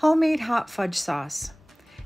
Homemade hot fudge sauce.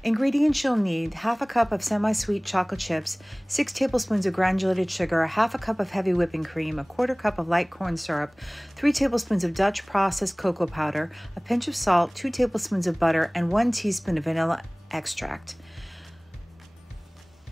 Ingredients you'll need half a cup of semi sweet chocolate chips, 6 tablespoons of granulated sugar, half a cup of heavy whipping cream, a quarter cup of light corn syrup, 3 tablespoons of Dutch processed cocoa powder, a pinch of salt, 2 tablespoons of butter, and 1 teaspoon of vanilla extract.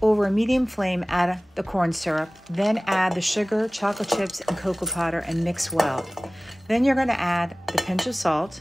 Over a medium flame, add the corn syrup, then add the sugar, chocolate chips, and cocoa powder and mix well. Then you're going to add the pinch of salt,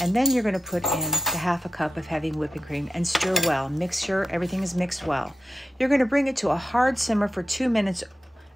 and then you're going to put in the half a cup of heavy whipping cream and stir well. Mix sure everything is mixed well. You're going to bring it to a hard simmer for two minutes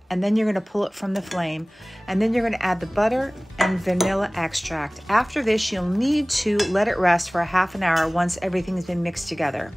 and then you're going to pull it from the flame and then you're going to add the butter and vanilla extract. After this, you'll need to let it rest for a half an hour once everything has been mixed together.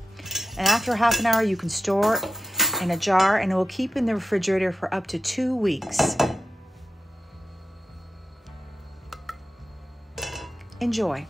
And after half an hour, you can store in a jar and it will keep in the refrigerator for up to two weeks. Enjoy.